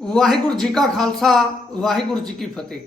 ਵਾਹਿਗੁਰੂ ਜੀ ਕਾ ਖਾਲਸਾ, ਵਾਹਿਗੁਰੂ ਜੀ ਕੀ ਫਤਿਹ।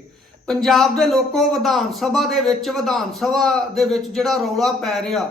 ਪੰਜਾਬ ਦੇ ਲੋਕੋ ਵਿਧਾਨ ਸਭਾ ਦੇ ਵਿੱਚ, ਵਿਧਾਨ ਸਭਾ ਦੇ ਵਿੱਚ ਜਿਹੜਾ ਰੌਲਾ ਪੈ ਰਿਹਾ,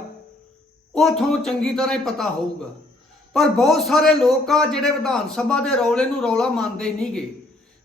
ਉਹ ਤੁਹਾਨੂੰ ਚੰਗੀ ਤਰ੍ਹਾਂ ਹੀ ਪਤਾ ਹੋਊਗਾ। ਪਰ ਬਹੁਤ ਸਾਰੇ ਲੋਕ ਆ ਜਿਹੜੇ ਵਿਧਾਨ ਸਭਾ ਦੇ ਰੌਲੇ ਨੂੰ ਰੌਲਾ ਮੰਨਦੇ ਨਹੀਂਗੇ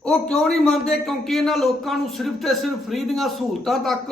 ਉਹ ਕਿਉਂ ਨਹੀਂ ਮੰਨਦੇ? ਕਿਉਂਕਿ ਇਹਨਾਂ ਲੋਕਾਂ ਨੂੰ ਸਿਰਫ ਤੇ ਸਿਰਫ ਫ੍ਰੀ ਦੀਆਂ ਸਹੂਲਤਾਂ ਤੱਕ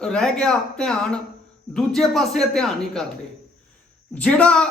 ਰਹਿ ਗਿਆ ਧਿਆਨ, ਦੂਜੇ ਪਾਸੇ ਧਿਆਨ ਨਹੀਂ ਕਰਦੇ। ਜਿਹੜਾ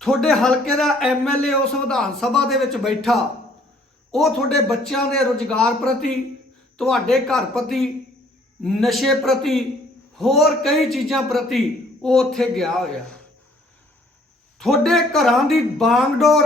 ਤੁਹਾਡੇ ਹਲਕੇ ਦਾ ਐਮਐਲਏ ਉਸ ਵਿਧਾਨ ਸਭਾ ਦੇ ਵਿੱਚ ਬੈਠਾ ਉਹ ਤੁਹਾਡੇ ਬੱਚਿਆਂ ਦੇ ਰੁਜ਼ਗਾਰ ਪ੍ਰਤੀ, ਤੁਹਾਡੇ ਘਰ ਪ੍ਰਤੀ, ਨਸ਼ੇ ਪ੍ਰਤੀ, ਹੋਰ ਕਈ ਚੀਜ਼ਾਂ ਪ੍ਰਤੀ ਉਹ ਉੱਥੇ ਗਿਆ ਹੋਇਆ। ਤੁਹਾਡੇ ਘਰਾਂ ਦੀ ਬਾਂਗਡੋਰ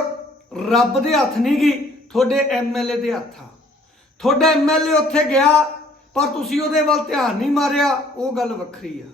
ਰੱਬ ਦੇ ਹੱਥ ਨਹੀਂ ਗਈ ਤੁਹਾਡੇ ਐਮਐਲਏ ਦੇ ਹੱਥ ਆ। ਤੁਹਾਡਾ ਐਮਐਲਏ ਉੱਥੇ ਗਿਆ, ਪਰ ਤੁਸੀਂ ਉਹਦੇ ਵੱਲ ਧਿਆਨ ਨਹੀਂ ਮਾਰਿਆ, ਉਹ ਗੱਲ ਵੱਖਰੀ ਆ।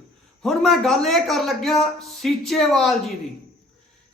ਹੁਣ ਮੈਂ ਗੱਲ ਇਹ ਕਰ ਲੱਗਿਆ ਸੀਚੇਵਾਲ ਜੀ ਦੀ।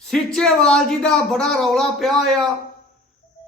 ਸੀਚੇਵਾਲ ਜੀ ਦਾ ਬੜਾ ਰੌਲਾ ਪਿਆ ਆ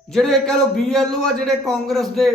ਜਿਹੜੇ ਕਹ ਲੋ ਬੀਐਲਓ ਆ, ਜਿਹੜੇ ਕਾਂਗਰਸ ਦੇ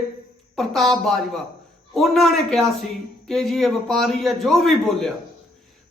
ਪ੍ਰਤਾਪ ਬਾਜਵਾ, ਉਹਨਾਂ ਨੇ ਕਿਹਾ ਸੀ ਕਿ ਜੀ ਇਹ ਵਪਾਰੀ ਆ, ਜੋ ਵੀ ਬੋਲਿਆ,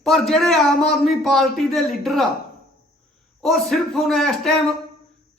ਪਰ ਜਿਹੜੇ ਆਮ ਆਦਮੀ ਪਾਰਟੀ ਦੇ ਲੀਡਰ ਆ, ਉਹ ਸਿਰਫ ਹੁਣ ਇਸ ਟਾਈਮ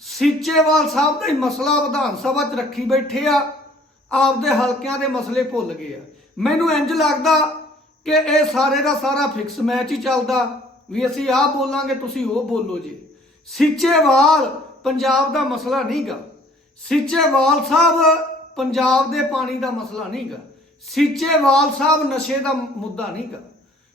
ਸੀਚੇਵਾਲ ਸਾਹਿਬ ਦਾ ਹੀ ਮਸਲਾ ਵਿਧਾਨ ਸਭਾ 'ਚ ਰੱਖੀ ਬੈਠੇ ਆ, ਆਪਦੇ ਹਲਕਿਆਂ ਦੇ ਮਸਲੇ ਭੁੱਲ ਗਏ ਆ। ਮੈਨੂੰ ਇੰਜ ਲੱਗਦਾ ਕਿ ਇਹ ਸਾਰੇ ਦਾ ਸਾਰਾ ਫਿਕਸ ਮੈਚ ਹੀ ਚੱਲਦਾ, ਵੀ ਅਸੀਂ ਆਹ ਬੋਲਾਂਗੇ, ਤੁਸੀਂ ਉਹ ਬੋਲੋ ਜੀ। ਸੀਚੇਵਾਲ ਪੰਜਾਬ ਦਾ ਮਸਲਾ ਨਹੀਂਗਾ। ਸੀਚੇਵਾਲ ਸਾਹਿਬ ਪੰਜਾਬ ਦੇ ਪਾਣੀ ਦਾ ਮਸਲਾ ਨਹੀਂਗਾ। ਸੀਚੇਵਾਲ ਸਾਹਿਬ ਨਸ਼ੇ ਦਾ ਮੁੱਦਾ ਨਹੀਂਗਾ।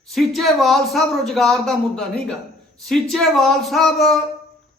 ਸੀਚੇਵਾਲ ਸਾਹਿਬ ਰੋਜ਼ਗਾਰ ਦਾ ਮੁੱਦਾ ਨਹੀਂਗਾ। ਸੀਚੇਵਾਲ ਸਾਹਿਬ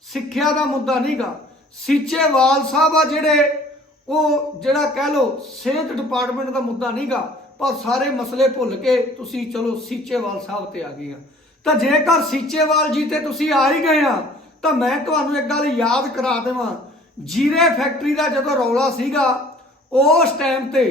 ਸਿੱਖਿਆ ਦਾ ਮੁੱਦਾ ਨਹੀਂਗਾ। ਸੀਚੇਵਾਲ ਸਾਹਿਬ ਆ ਜਿਹੜੇ, ਉਹ ਜਿਹੜਾ ਕਹਿ ਲੋ ਸਿਹਤ ਡਿਪਾਰਟਮੈਂਟ ਦਾ ਮੁੱਦਾ ਨਹੀਂਗਾ, ਪਰ ਸਾਰੇ ਮਸਲੇ ਭੁੱਲ ਕੇ ਤੁਸੀਂ ਚਲੋ ਸੀਚੇਵਾਲ ਸਾਹਿਬ ਤੇ ਆ ਗਏ ਆ। ਤਾਂ ਜੇਕਰ ਸੀਚੇਵਾਲ ਜੀ ਤੇ ਤੁਸੀਂ ਆ ਹੀ ਗਏ ਆ ਤਾਂ ਮੈਂ ਤੁਹਾਨੂੰ ਇੱਕ ਗੱਲ ਯਾਦ ਕਰਾ ਦੇਵਾਂ। ਜੀਰੇ ਫੈਕਟਰੀ ਦਾ ਜਦੋਂ ਰੌਲਾ ਸੀਗਾ, ਉਸ ਟਾਈਮ ਤੇ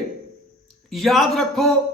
ਯਾਦ ਰੱਖੋ,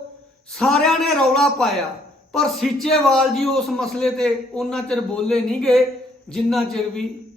ਸਾਰਿਆਂ ਨੇ ਰੌਲਾ ਪਾਇਆ। ਪਰ ਸੀਚੇਵਾਲ ਜੀ ਉਸ ਮਸਲੇ ਤੇ ਉਹਨਾਂ ਚਿਰ ਬੋਲੇ ਨਹੀਂ ਗਏ, ਜਿੰਨਾ ਚਿਰ ਵੀ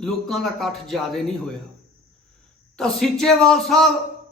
ਲੋਕਾਂ ਦਾ ਇਕੱਠ ਜ਼ਿਆਦਾ ਨਹੀਂ ਹੋਇਆ। ਤਾਂ ਸੀਚੇਵਾਲ ਸਾਹਿਬ,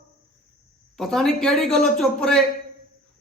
ਪਤਾ ਨਹੀਂ ਕਿਹੜੀ ਗੱਲੋਂ ਚੁੱਪ ਰਹੇ।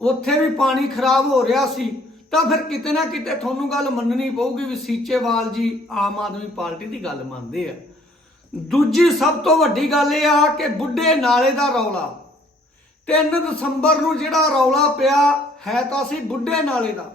ਉੱਥੇ ਵੀ ਪਾਣੀ ਖਰਾਬ ਹੋ ਰਿਹਾ ਸੀ। ਤਾਂ ਫਿਰ ਕਿਤੇ ਨਾ ਕਿਤੇ ਤੁਹਾਨੂੰ ਗੱਲ ਮੰਨਣੀ ਪਊਗੀ ਵੀ ਸੀਚੇਵਾਲ ਜੀ ਆਮ ਆਦਮੀ ਪਾਰਟੀ ਦੀ ਗੱਲ ਮੰਨਦੇ ਆ। ਦੂਜੀ ਸਭ ਤੋਂ ਵੱਡੀ ਗੱਲ ਇਹ ਆ ਕਿ ਬੁੱਢੇ ਨਾਲੇ ਦਾ ਰੌਲਾ। 3 ਦਸੰਬਰ ਨੂੰ ਜਿਹੜਾ ਰੌਲਾ ਪਿਆ ਹੈ ਤਾਂ ਸੀ ਬੁੱਢੇ ਨਾਲੇ ਦਾ,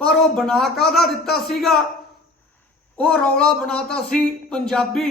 ਪਰ ਉਹ ਬਣਾ ਕਾਹਦਾ ਦਿੱਤਾ ਸੀਗਾ? ਉਹ ਰੌਲਾ ਬਣਾਤਾ ਸੀ ਪੰਜਾਬੀ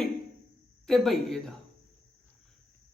ਤੇ ਭਈਏ ਦਾ।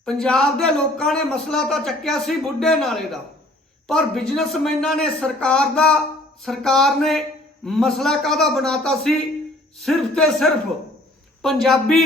ਪੰਜਾਬ ਦੇ ਲੋਕਾਂ ਨੇ ਮਸਲਾ ਤਾਂ ਚੱਕਿਆ ਸੀ ਬੁੱਢੇ ਨਾਲੇ ਦਾ, ਪਰ ਬਿਜ਼ਨਸਮੈਨਾਂ ਨੇ ਸਰਕਾਰ ਦਾ ਸਰਕਾਰ ਨੇ ਮਸਲਾ ਕਾਹਦਾ ਬਣਾਤਾ ਸੀ? ਸਿਰਫ ਤੇ ਸਿਰਫ ਪੰਜਾਬੀ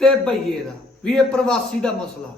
ਤੇ ਭਈਏ ਦਾ, ਵੀ ਇਹ ਪ੍ਰਵਾਸੀ ਦਾ ਮਸਲਾ।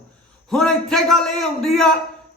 ਹੁਣ ਇੱਥੇ ਗੱਲ ਇਹ ਆਉਂਦੀ ਆ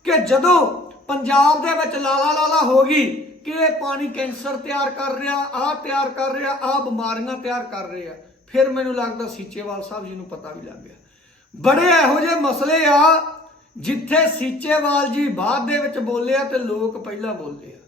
ਕਿ ਜਦੋਂ ਪੰਜਾਬ ਦੇ ਵਿੱਚ ਲਾਲਾ ਲਾਲਾ ਹੋ ਗਈ, ਕਿ ਇਹ ਪਾਣੀ ਕੈਂਸਰ ਤਿਆਰ ਕਰ ਰਿਹਾ, ਆਹ ਤਿਆਰ ਕਰ ਰਿਹਾ, ਆਹ ਬਿਮਾਰੀਆਂ ਤਿਆਰ ਕਰ ਰਿਹਾ ਫਿਰ ਮੈਨੂੰ ਲੱਗਦਾ ਸੀਚੇਵਾਲ ਸਾਹਿਬ ਜੀ ਨੂੰ ਪਤਾ ਵੀ ਲੱਗ ਗਿਆ। ਬੜੇ ਇਹੋ ਜਿਹੇ ਮਸਲੇ ਆ, ਜਿੱਥੇ ਸੀਚੇਵਾਲ ਜੀ ਬਾਅਦ ਦੇ ਵਿੱਚ ਬੋਲੇ ਆ ਤੇ ਲੋਕ ਪਹਿਲਾਂ ਬੋਲੇ ਆ।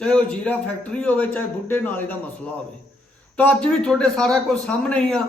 ਚਾਹੇ ਉਹ ਜੀਰਾ ਫੈਕਟਰੀ ਹੋਵੇ, ਚਾਹੇ ਬੁੱਢੇ ਨਾਲੇ ਦਾ ਮਸਲਾ ਹੋਵੇ। ਤਾਂ ਅੱਜ ਵੀ ਤੁਹਾਡੇ ਸਾਰਾ ਕੁਝ ਸਾਹਮਣੇ ਹੀ ਆ।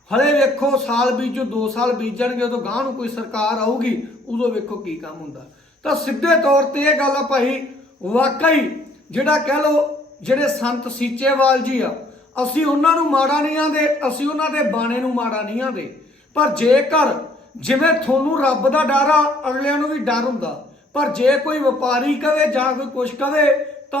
ਹਲੇ ਵੇਖੋ, ਸਾਲ ਬੀਜੋ 2 ਸਾਲ ਬੀਜਣਗੇ ਉਦੋਂ ਗਾਂ ਨੂੰ ਕੋਈ ਸਰਕਾਰ ਆਊਗੀ, ਉਦੋਂ ਵੇਖੋ ਕੀ ਕੰਮ ਹੁੰਦਾ। ਤਾਂ ਸਿੱਧੇ ਤੌਰ ਤੇ ਇਹ ਗੱਲ ਆ ਭਾਈ, ਵਾਕਈ ਜਿਹੜਾ ਕਹਿ ਲੋ ਜਿਹੜੇ ਸੰਤ ਸੀਚੇਵਾਲ ਜੀ ਆ, ਅਸੀਂ ਉਹਨਾਂ ਨੂੰ ਮਾੜਾ ਨਹੀਂ ਆਂਦੇ, ਅਸੀਂ ਉਹਨਾਂ ਦੇ ਬਾਣੇ ਨੂੰ ਮਾੜਾ ਨਹੀਂ ਆਂਦੇ। ਪਰ ਜੇਕਰ ਜਿਵੇਂ ਤੁਹਾਨੂੰ ਰੱਬ ਦਾ ਡਰ ਆ, ਅਗਲਿਆਂ ਨੂੰ ਵੀ ਡਰ ਹੁੰਦਾ। ਪਰ ਜੇ ਕੋਈ ਵਪਾਰੀ ਕਵੇ ਜਾਂ ਕੋਈ ਕੁਛ ਕਵੇ ਤਾਂ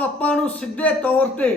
ਆਪਾਂ ਨੂੰ ਸਿੱਧੇ ਤੌਰ ਤੇ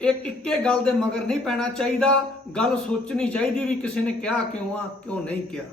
ਇੱਕ ਇੱਕੇ ਗੱਲ ਦੇ ਮਗਰ ਨਹੀਂ ਪੈਣਾ ਚਾਹੀਦਾ। ਗੱਲ ਸੋਚਣੀ ਚਾਹੀਦੀ ਵੀ ਕਿਸੇ ਨੇ ਕਿਹਾ ਕਿਉਂ ਆ, ਕਿਉਂ ਨਹੀਂ ਕਿਹਾ।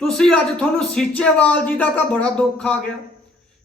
ਤੁਸੀਂ ਅੱਜ ਤੁਹਾਨੂੰ ਸੀਚੇਵਾਲ ਜੀ ਦਾ ਤਾਂ ਬੜਾ ਦੁੱਖ ਆ ਗਿਆ।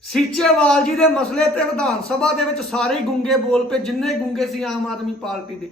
ਸੀਚੇਵਾਲ ਜੀ ਦੇ ਮਸਲੇ ਤੇ ਵਿਧਾਨ ਸਭਾ ਦੇ ਵਿੱਚ ਸਾਰੇ ਗੁੰਗੇ ਬੋਲ ਪਏ, ਜਿੰਨੇ ਗੁੰਗੇ ਸੀ ਆਮ ਆਦਮੀ ਪਾਰਟੀ ਦੇ।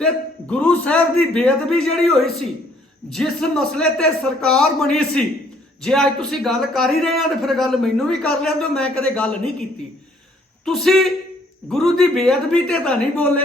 ਤੇ ਗੁਰੂ ਸਾਹਿਬ ਦੀ ਬੇਅਦਬੀ ਜਿਹੜੀ ਹੋਈ ਸੀ, ਜਿਸ ਮਸਲੇ ਤੇ ਸਰਕਾਰ ਬਣੀ ਸੀ, ਜੇ ਅੱਜ ਤੁਸੀਂ ਗੱਲ ਕਰ ਹੀ ਰਹੇ ਆ, ਤੇ ਫਿਰ ਗੱਲ ਮੈਨੂੰ ਵੀ ਕਰ ਲੈਂਦੇ ਮੈਂ ਕਦੇ ਗੱਲ ਨਹੀਂ ਕੀਤੀ। ਤੁਸੀਂ ਗੁਰੂ ਦੀ ਬੇਅਦਬੀ ਤੇ ਤਾਂ ਨਹੀਂ ਬੋਲੇ।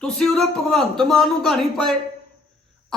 ਤੁਸੀਂ ਉਹਦਾ ਭਗਵੰਤ ਮਾਨ ਨੂੰ ਤਾਂ ਨਹੀਂ ਪਾਏ।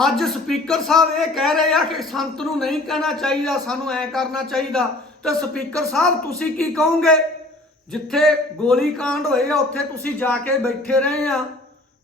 ਅੱਜ ਸਪੀਕਰ ਸਾਹਿਬ ਇਹ ਕਹਿ ਰਹੇ ਆ ਕਿ ਸੰਤ ਨੂੰ ਨਹੀਂ ਕਹਿਣਾ ਚਾਹੀਦਾ, ਸਾਨੂੰ ਐ ਕਰਨਾ ਚਾਹੀਦਾ। ਤਾਂ ਸਪੀਕਰ ਸਾਹਿਬ, ਤੁਸੀਂ ਕੀ ਕਹੋਗੇ? ਜਿੱਥੇ ਗੋਲੀ ਕਾਂਡ ਹੋਏ ਆ, ਉੱਥੇ ਤੁਸੀਂ ਜਾ ਕੇ ਬੈਠੇ ਰਹੇ ਆ।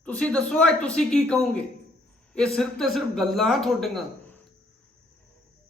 ਤੁਸੀਂ ਦੱਸੋ ਅੱਜ ਤੁਸੀਂ ਕੀ ਕਹੋਗੇ? ਇਹ ਸਿਰਫ ਤੇ ਸਿਰਫ ਗੱਲਾਂ ਤੁਹਾਡੀਆਂ।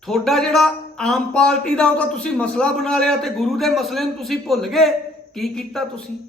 ਤੁਹਾਡਾ ਜਿਹੜਾ ਆਮ ਪਾਰਟੀ ਦਾ ਉਹ ਤਾਂ ਤੁਸੀਂ ਮਸਲਾ ਬਣਾ ਲਿਆ ਤੇ ਗੁਰੂ ਦੇ ਮਸਲੇ ਨੂੰ ਤੁਸੀਂ ਭੁੱਲ ਗਏ। ਕੀ ਕੀਤਾ ਤੁਸੀਂ?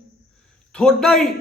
ਤੁਹਾਡਾ ਹੀ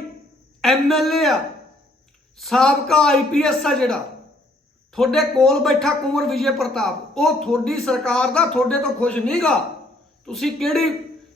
ਐਮਐਲਏ ਆ। ਸਾਬਕਾ ਆਈਪੀਐਸ ਆ ਜਿਹੜਾ। ਤੁਹਾਡੇ ਕੋਲ ਬੈਠਾ ਕੁੰਵਰ ਵਿਜੇ ਪ੍ਰਤਾਪ। ਉਹ ਤੁਹਾਡੀ ਸਰਕਾਰ ਦਾ ਤੁਹਾਡੇ ਤੋਂ ਖੁਸ਼ ਨਹੀਂਗਾ। ਤੁਸੀਂ ਕਿਹੜੀ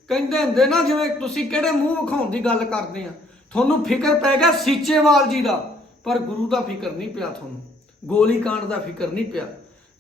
ਕਹਿੰਦੇ ਹੁੰਦੇ ਨਾ, ਜਿਵੇਂ ਤੁਸੀਂ ਕਿਹੜੇ ਮੂੰਹ ਵਿਖਾਉਣ ਦੀ ਗੱਲ ਕਰਦੇ ਆ। ਤੁਹਾਨੂੰ ਫਿਕਰ ਪੈ ਗਿਆ ਸੀਚੇਵਾਲ ਜੀ ਦਾ। ਪਰ ਗੁਰੂ ਦਾ ਫਿਕਰ ਨਹੀਂ ਪਿਆ ਤੁਹਾਨੂੰ। ਗੋਲੀ ਕਾਂਡ ਦਾ ਫਿਕਰ ਨਹੀਂ ਪਿਆ।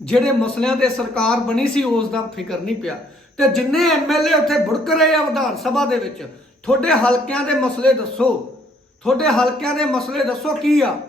ਜਿਹੜੇ ਮਸਲਿਆਂ ਤੇ ਸਰਕਾਰ ਬਣੀ ਸੀ, ਉਸ ਦਾ ਫਿਕਰ ਨਹੀਂ ਪਿਆ। ਤੇ ਜਿੰਨੇ ਐਮਐਲਏ ਉੱਥੇ ਬੁੜਕ ਰਹੇ ਆ ਵਿਧਾਨ ਸਭਾ ਦੇ ਵਿੱਚ, ਤੁਹਾਡੇ ਹਲਕਿਆਂ ਦੇ ਮਸਲੇ ਦੱਸੋ। ਤੁਹਾਡੇ ਹਲਕਿਆਂ ਦੇ ਮਸਲੇ ਦੱਸੋ ਕੀ ਆ?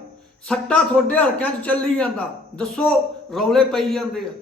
ਸੱਟਾ ਤੁਹਾਡੇ ਹਲਕਿਆਂ 'ਚ ਚੱਲੀ ਜਾਂਦਾ। ਦੱਸੋ, ਰੌਲੇ ਪਈ ਜਾਂਦੇ ਆ।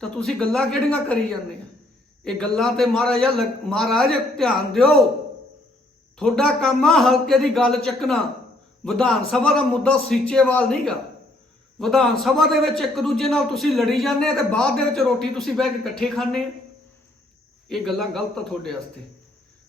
ਤਾਂ ਤੁਸੀਂ ਗੱਲਾਂ ਕਿਹੜੀਆਂ ਕਰੀ ਜਾਂਦੇ ਆ? ਇਹ ਗੱਲਾਂ ਤੇ ਮਹਾਰਾਜ ਆ, ਲੱਗ- ਮਹਾਰਾਜ, ਧਿਆਨ ਦਿਓ। ਤੁਹਾਡਾ ਕੰਮ ਆ ਹਲਕੇ ਦੀ ਗੱਲ ਚੱਕਣਾ। ਵਿਧਾਨ ਸਭਾ ਦਾ ਮੁੱਦਾ ਸੀਚੇਵਾਲ ਨਹੀਂਗਾ। ਵਿਧਾਨ ਸਭਾ ਦੇ ਵਿੱਚ ਇੱਕ ਦੂਜੇ ਨਾਲ ਤੁਸੀਂ ਲੜੀ ਜਾਂਦੇ ਆ ਤੇ ਬਾਅਦ ਦੇ ਵਿੱਚ ਰੋਟੀ ਤੁਸੀਂ ਬਹਿ ਕੇ ਇਕੱਠੇ ਖਾਂਦੇ ਆ। ਇਹ ਗੱਲਾਂ ਗਲਤ ਆ ਤੁਹਾਡੇ ਵਾਸਤੇ।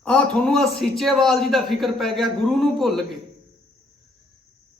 ਆ ਤੁਹਾਨੂੰ ਆ ਸੀਚੇਵਾਲ ਜੀ ਦਾ ਫਿਕਰ ਪੈ ਗਿਆ, ਗੁਰੂ ਨੂੰ ਭੁੱਲ ਗਏ।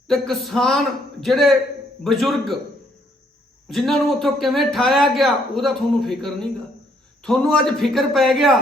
ਤੇ ਕਿਸਾਨ ਜਿਹੜੇ ਬਜ਼ੁਰਗ, ਜਿਨ੍ਹਾਂ ਨੂੰ ਉੱਥੋਂ ਕਿਵੇਂ ਠਾਇਆ ਗਿਆ, ਉਹਦਾ ਤੁਹਾਨੂੰ ਫਿਕਰ ਨਹੀਂਗਾ ਤੁਹਾਨੂੰ ਅੱਜ ਫਿਕਰ ਪੈ ਗਿਆ,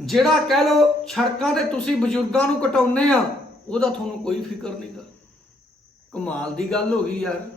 ਜਿਹੜਾ ਕਹਿ ਲੋ ਸੜਕਾਂ ਤੇ ਤੁਸੀਂ ਬਜ਼ੁਰਗਾਂ ਨੂੰ ਕਟਾਉਨੇ ਆ, ਉਹਦਾ ਤੁਹਾਨੂੰ ਕੋਈ ਫਿਕਰ ਨਹੀਂਗਾ ਕਮਾਲ ਦੀ ਗੱਲ ਹੋ ਗਈ ਯਾਰ।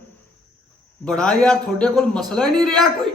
ਬੜਾ ਯਾਰ, ਤੁਹਾਡੇ ਕੋਲ ਮਸਲਾ ਹੀ ਨਹੀਂ ਰਿਹਾ ਕੋਈ।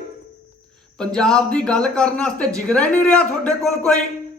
ਪੰਜਾਬ ਦੀ ਗੱਲ ਕਰਨ ਵਾਸਤੇ ਜਿਗਰਾ ਹੀ ਨਹੀਂ ਰਿਹਾ ਤੁਹਾਡੇ ਕੋਲ ਕੋਈ।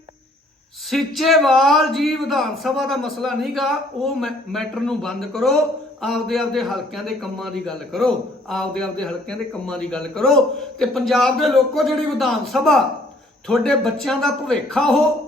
ਸਿੱਚੇਵਾਲ ਜੀ ਵਿਧਾਨ ਸਭਾ ਦਾ ਮਸਲਾ ਨਹੀਂਗਾ, ਉਹ ਮੈ- ਮੈਟਰ ਨੂੰ ਬੰਦ ਕਰੋ, ਆਪਦੇ ਆਪਦੇ ਹਲਕਿਆਂ ਦੇ ਕੰਮਾਂ ਦੀ ਗੱਲ ਕਰੋ, ਆਪਦੇ ਆਪਦੇ ਹਲਕਿਆਂ ਦੇ ਕੰਮਾਂ ਦੀ ਗੱਲ ਕਰੋ ਤੇ ਪੰਜਾਬ ਦੇ ਲੋਕੋ ਜਿਹੜੀ ਵਿਧਾਨ ਸਭਾ, ਤੁਹਾਡੇ ਬੱਚਿਆਂ ਦਾ ਭਵਿੱਖ ਆ ਉਹ।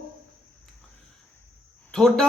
ਤੁਹਾਡਾ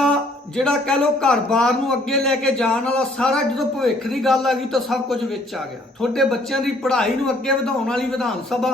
ਜਿਹੜਾ ਕਹਿ ਲੋ ਘਰ-ਬਾਰ ਨੂੰ ਅੱਗੇ ਲੈ ਕੇ ਜਾਣ ਵਾਲਾ ਸਾਰਾ ਜਦੋਂ ਭਵਿੱਖ ਦੀ ਗੱਲ ਆ ਗਈ ਤਾਂ ਸਭ ਕੁਝ ਵਿੱਚ ਆ ਗਿਆ। ਤੁਹਾਡੇ ਬੱਚਿਆਂ ਦੀ ਪੜ੍ਹਾਈ ਨੂੰ ਅੱਗੇ ਵਧਾਉਣ ਵਾਲੀ ਵਿਧਾਨ ਸਭਾ,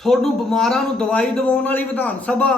ਤੁਹਾਨੂੰ ਬਿਮਾਰਾਂ ਨੂੰ ਦਵਾਈ ਦਿਵਾਉਣ ਵਾਲੀ ਵਿਧਾਨ ਸਭਾ,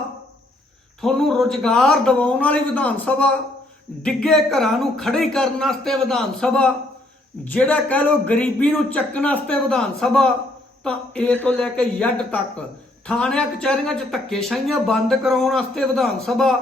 ਤੁਹਾਨੂੰ ਰੋਜ਼ਗਾਰ ਦਿਵਾਉਣ ਵਾਲੀ ਵਿਧਾਨ ਸਭਾ, ਡਿੱਗੇ ਘਰਾਂ ਨੂੰ ਖੜੇ ਕਰਨ ਵਾਸਤੇ ਵਿਧਾਨ ਸਭਾ, ਜਿਹੜਾ ਕਹਿ ਲੋ ਗਰੀਬੀ ਨੂੰ ਚੱਕਣ ਵਾਸਤੇ ਵਿਧਾਨ ਸਭਾ, ਤਾਂ ਇਹ ਤੋਂ ਲੈ ਕੇ ਯੱਡ ਤੱਕ ਥਾਣਿਆਂ, ਕਚਹਿਰੀਆਂ 'ਚ ਧੱਕੇਸ਼ਾਹੀਆਂ ਬੰਦ ਕਰਾਉਣ ਵਾਸਤੇ ਵਿਧਾਨ ਸਭਾ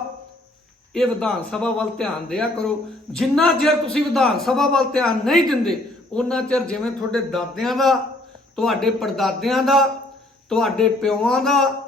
ਇਹ ਵਿਧਾਨ ਸਭਾ ਵੱਲ ਧਿਆਨ ਦਿਆ ਕਰੋ। ਜਿੰਨਾ ਚਿਰ ਤੁਸੀਂ ਵਿਧਾਨ ਸਭਾ ਵੱਲ ਧਿਆਨ ਨਹੀਂ ਦਿੰਦੇ ਉਹਨਾਂ ਚਿਰ ਜਿਵੇਂ ਤੁਹਾਡੇ ਦਾਦਿਆਂ ਦਾ, ਤੁਹਾਡੇ ਪੜਦਾਦਿਆਂ ਦਾ, ਤੁਹਾਡੇ ਪਿਓਾਂ ਦਾ,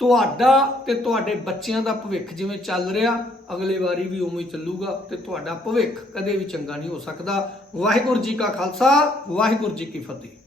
ਤੁਹਾਡਾ ਤੇ ਤੁਹਾਡੇ ਬੱਚਿਆਂ ਦਾ ਭਵਿੱਖ ਜਿਵੇਂ ਚੱਲ ਰਿਹਾ, ਅਗਲੇ ਵਾਰੀ ਵੀ ਉਵੇਂ ਹੀ ਚੱਲੂਗਾ ਤੇ ਤੁਹਾਡਾ ਭਵਿੱਖ ਕਦੇ ਵੀ ਚੰਗਾ ਨਹੀਂ ਹੋ ਸਕਦਾ। ਵਾਹਿਗੁਰੂ ਜੀ ਕਾ ਖਾਲਸਾ, ਵਾਹਿਗੁਰੂ ਜੀ ਕੀ ਫਤਿਹ।